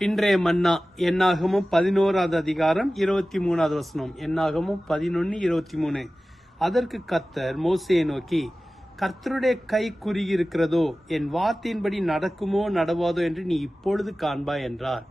இன்றைய மன்னா என்னாகமும் பதினோராவது அதிகாரம் இருபத்தி மூணாவது வசனம். என்னாகமும் பதினொன்னு இருபத்தி மூணு அதற்கு கத்தர் மோசையை நோக்கி கர்த்தருடைய கை குறுகியிருக்கிறதோ என் வார்த்தையின்படி நடக்குமோ நடவாதோ என்று நீ இப்பொழுது காண்பாய் என்றார்.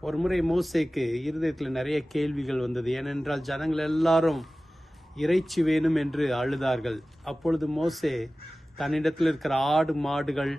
ஒரு முறை மோசேக்கு இருதயத்தில் நிறைய கேள்விகள் வந்தது. ஏனென்றால் ஜனங்கள் எல்லாரும் இறைச்சி வேணும் என்று அழுதார்கள். அப்பொழுது மோசே தன்னிடத்தில் இருக்கிற ஆடு மாடுகள்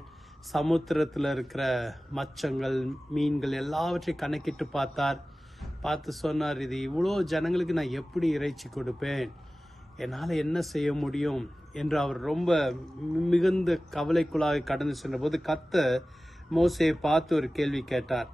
சமுத்திரத்தில் இருக்கிற மச்சங்கள் மீன்கள் எல்லாவற்றையும் கணக்கிட்டு பார்த்தார். பார்த்து சொன்னார் இது இவ்வளோ ஜனங்களுக்கு நான் எப்படி இறைச்சி கொடுப்பேன்? என்னால் என்ன செய்ய முடியும்? என்று அவர் ரொம்ப மிகுந்த கவலைக்குள்ளாக கடந்து சென்றபோது கத்த மோசையை பார்த்து ஒரு கேள்வி கேட்டார்.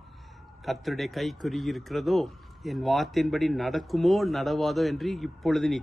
கத்தருடைய கை இருக்கிறதோ? என் வார்த்தையின்படி நடக்குமோ நடவாதோ என்று இப்பொழுது நீ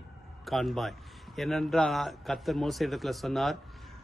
காண்பாய். ஏனென்றால் கத்தர் மோச இடத்துல சொன்னார்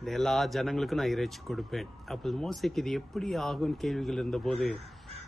இந்த எல்லா ஜனங்களுக்கும் நான் இறைச்சி கொடுப்பேன். அப்போது மோசைக்கு இது எப்படி ஆகும் கேள்விகள் இருந்தபோது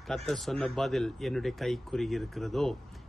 கத்த சொன்ன பதில் என்னுடைய கை குறுகி இருக்கிறதோ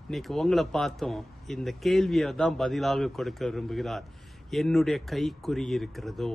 இன்னைக்கு உங்களை பார்த்தோம் இந்த கேள்வியை தான் பதிலாக கொடுக்க விரும்புகிறார். என்னுடைய கை குறுகி இருக்கிறதோ?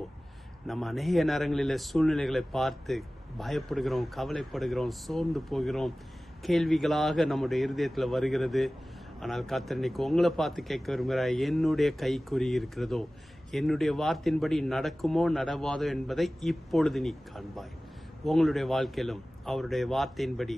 நம்ம அநேக நேரங்களில் சூழ்நிலைகளை பார்த்து பயப்படுகிறோம் கவலைப்படுகிறோம் சோர்ந்து போகிறோம். கேள்விகளாக நம்முடைய இருதயத்தில் வருகிறது. ஆனால் கத்தர் இன்னைக்கு உங்களை பார்த்து கேட்க விரும்புகிறார். என்னுடைய கைக்குறி இருக்கிறதோ என்னுடைய வார்த்தையின்படி நடக்குமோ நடவாதோ என்பதை இப்பொழுது நீ காண்பாய். உங்களுடைய வாழ்க்கையிலும் அவருடைய வார்த்தையின்படி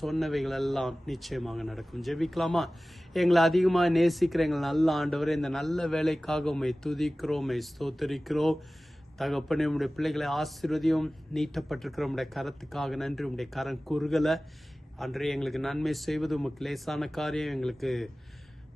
சொன்னவைகள் எல்லாம் நிச்சயமாக நடக்கும். ஜெபிக்கலாமா? எங்களை அதிகமாக நேசிக்கிற எங்கள் நல்ல ஆண்டவரே இந்த நல்ல வேலைக்காக உண்மை துதிக்கிறோம் உண்மை ஸ்தோத்தரிக்கிறோம். தகப்பனே உம்முடைய பிள்ளைகளை ஆசீர்வதியும் நீட்டப்பட்டிருக்கிற உம்முடைய கரத்துக்காக நன்றி. உம்முடைய கரம் குறுகலை அன்றே எங்களுக்கு நன்மை செய்வது உமக்கு லேசான காரியம் எங்களுக்கு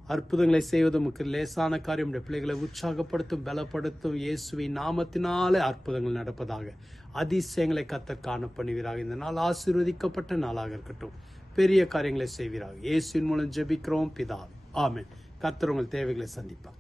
அற்புதங்களை செய்வது உமக்கு லேசான காரியம். உடைய பிள்ளைகளை உற்சாகப்படுத்தும் பலப்படுத்தும். இயேசுவின் நாமத்தினாலே அற்புதங்கள் நடப்பதாக அதிசயங்களை கத்தர் காண பண்ணுவீராக. இந்த நாள் ஆசீர்வதிக்கப்பட்ட நாளாக இருக்கட்டும். பெரிய காரியங்களை செய்வீராக. இயேசுவின் மூலம் ஜெபிக்கிறோம் பிதாவே. ஆமென். கத்தர் உங்கள் தேவைகளை சந்திப்பார்.